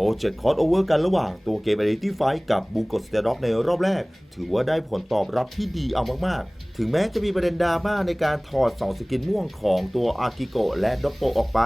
โปรเจกต์คอร์สโอเวอร์กันระหว่างตัวเกม Identity Fight กับบูก o สเตด็อกในรอบแรก ถือว่าได้ผลตอบรับที่ดีเอามากๆ ถึงแม้จะมีประเด็นดราม่าในการถอด 2 สกินม่วงของตัวอากิโกะและด็อปโปออกไป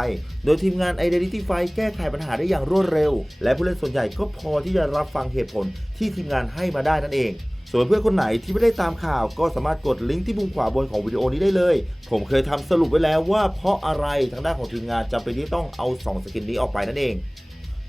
โดยทีมงาน Identity Fight แก้ไขปัญหาได้อย่างรวดเร็ว และผู้เล่นส่วนใหญ่ก็พอที่จะรับฟังเหตุผลที่ทีมงานให้มาได้นั่นเองส่วนเพื่อนคนไหนที่ไม่ได้ตามข่าวก็สามารถกดลิงก์ที่มุมขวาบนของวิดีโอนี้ได้เลย ผมเคยทำสรุปไว้แล้วว่าเพราะอะไรทางด้านของทีมงานจำเป็นที่ต้องเอา 2 สกินนี้ออกไปนั่นเอง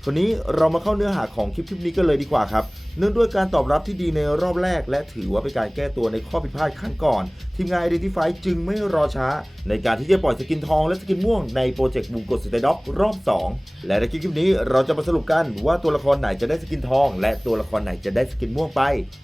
คราวนี้เรามาเข้าเนื้อหาของคลิปคลิปนี้กันเลยดีกว่าครับ เนื่องด้วยการตอบรับที่ดีในรอบแรก และถือว่าเป็นการแก้ตัวในข้อผิดพลาดครั้งก่อน ทีมงาน Identify จึงไม่รอช้า ในการที่จะปล่อยสกินทองและสกินม่วงในโปรเจกต์บุงกดสเตด็อกรอบ 2 และในคลิปนี้เราจะมาสรุปกันว่าตัวละครไหนจะได้สกินทอง และตัวละครไหนจะได้สกินม่วงไป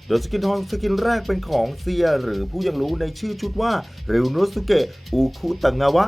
โดยสกินทองสกินแรกเป็นของเซียหรือผู้ยังรู้ในชื่อชุดว่าเรวโนสุเกะอุคุตังาวะ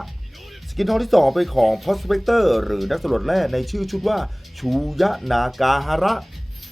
กินทองที่2เป็นของ Prospector หรือนักสำรวจแร่ในชื่อชุดว่าชูยะนากาฮาระ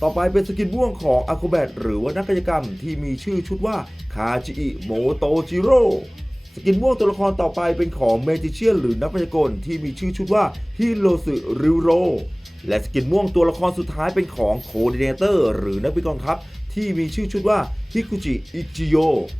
ต่อไปเป็นสกินม่วงของอา c คแบตหรือว่านักกายกรรมที่มีชื่อชุดว่าคาจิอิโมโตจิโร่สกินม่วงตัวละครต่อไปเป็นของเมจิเชียนหรือนักพยากลที่มีชื่อชุดว่าฮิโรสึริโรและสกินม่วงตัวละครสุดท้ายเป็นของโคดิเนเตอร์หรือนักวิกองทัพที่มีชื่อชุดว่าฮิกุจิอิจิโย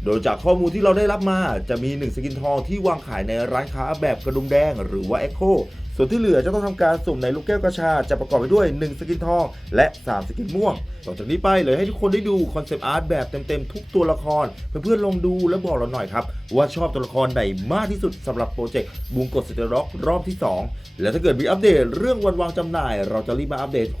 โดยจากข้อมูลที่เราได้รับมาจะมี 1 สกินทองที่วางขายในร้านค้าแบบกระดุมแดงหรือว่า Echo ส่วนที่เหลือจะต้องทำการสุ่มในลูกแก้วกระชา จะประกอบไปด้วย 1 สกินทอง และ 3 สกินม่วง ต่อจากนี้ไปเลยให้ทุกคนได้ดูคอนเซปต์อาร์ตแบบเต็มๆ ทุกตัวละคร เพื่อนๆลองดูและบอกเราหน่อยครับ ว่าชอบตัวละครไหนมากที่สุดสำหรับโปรเจกต์บูมกดสเตอร์ร็อกรอบที่ 2 และถ้าเกิดมีอัปเดตเรื่องวันวางจำหน่ายเราจะรีบมาอัปเดตค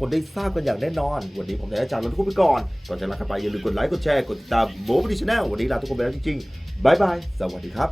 นได้ทราบกันอย่างแน่นอน วันนี้ผมนายอาจารย์ลาทุกคนไปก่อนก่อนจะลากันไปอย่าลืมกดไลค์กดแชร์กดติดตามโบว์บดิชแนลวันนี้ลาทุกคนไปแล้วจริงๆบายบายสวัสดีครับ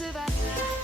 翼